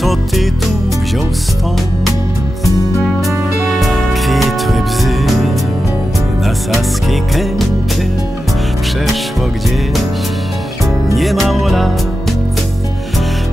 co ty tu wziął stąd. Kwitły bzy na saskiej kępie, przeszło gdzieś niemało lat.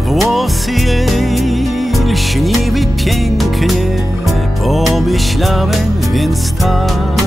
Włosy jej lśniły pięknie, pomyślałem więc tak,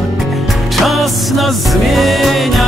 czas nas zmienia.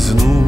Znów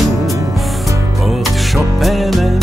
pod Chopinem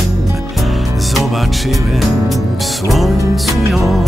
zobaczyłem w słońcu ją.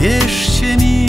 Wierzcie mi,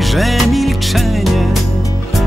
że milczenie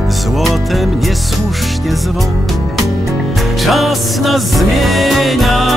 złotem niesłusznie zwą. Czas nas zmienia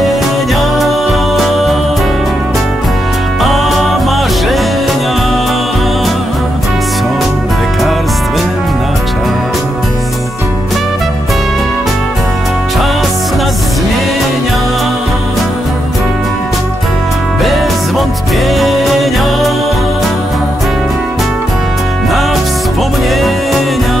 na wspomnienia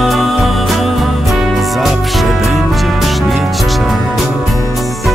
zawsze będziesz mieć czas.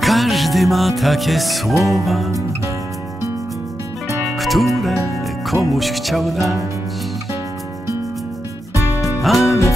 Każdy ma takie słowa, które komuś chciał dać, ale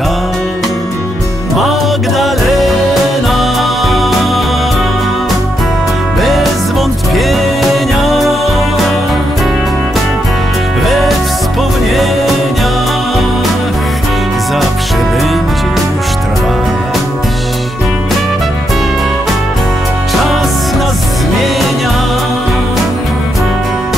当